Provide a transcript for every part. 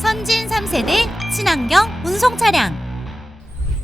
선진 3세대 친환경 운송 차량.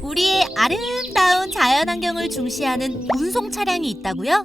우리의 아름다운 자연환경을 중시하는 운송 차량이 있다고요?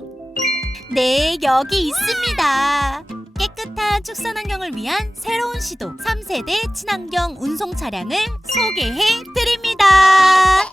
네, 여기 있습니다. 깨끗한 축산 환경을 위한 새로운 시도 3세대 친환경 운송 차량을 소개해 드립니다.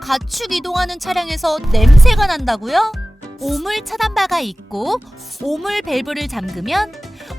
가축 이동하는 차량에서 냄새가 난다고요? 오물 차단바가 있고 오물 밸브를 잠그면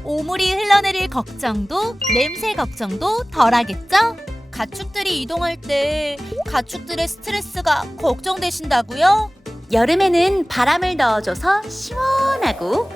오물이 흘러내릴 걱정도 냄새 걱정도 덜하겠죠? 가축들이 이동할 때 가축들의 스트레스가 걱정되신다고요? 여름에는 바람을 넣어줘서 시원하고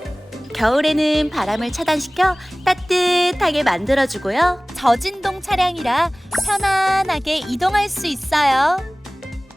겨울에는 바람을 차단시켜 따뜻하게 만들어주고요. 저진동 차량이라 편안하게 이동할 수 있어요.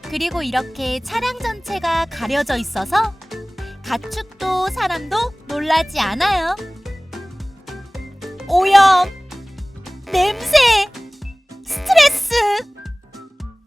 그리고 이렇게 차량 전체가 가려져 있어서 가축도 사람도 놀라지 않아요.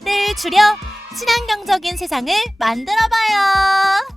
를 줄여 친환경적인 세상을 만들어봐요.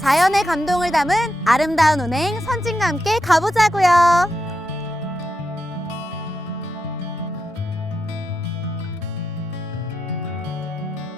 자연의 감동을 담은 아름다운 운행 선진과 함께 가보자고요.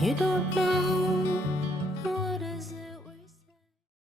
You don't know